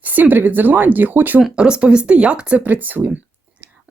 Всім привіт з Ірландії! Хочу розповісти, як це працює.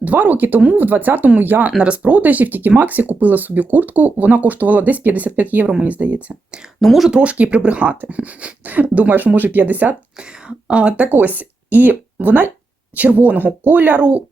Два роки тому, в 20-му, я на розпродажі в Тікі Максі купила собі куртку. Вона коштувала десь 55 євро, мені здається. Ну, можу трошки і прибрехати. Думаю, що може 50. А, так ось, і вона червоного кольору,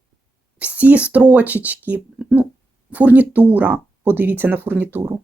всі строчечки, ну, фурнітура. Подивіться на фурнітуру.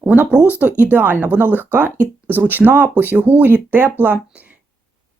Вона просто ідеальна, вона легка і зручна по фігурі, тепла.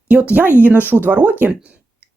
І от я її ношу два роки,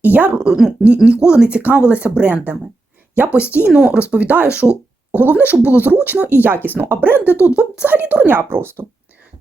і я ну, ні, ніколи не цікавилася брендами. Я постійно розповідаю, що головне, щоб було зручно і якісно, а бренди тут взагалі дурня просто.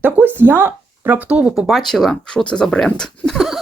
Так ось я раптово побачила, що це за бренд.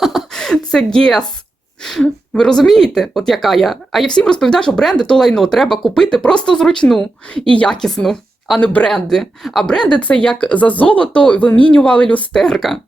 Це Guess. Ви розумієте, от яка я? А я всім розповідаю, що бренди то лайно треба купити просто зручну і якісну, а не бренди. А бренди це як за золото вимінювали люстерка.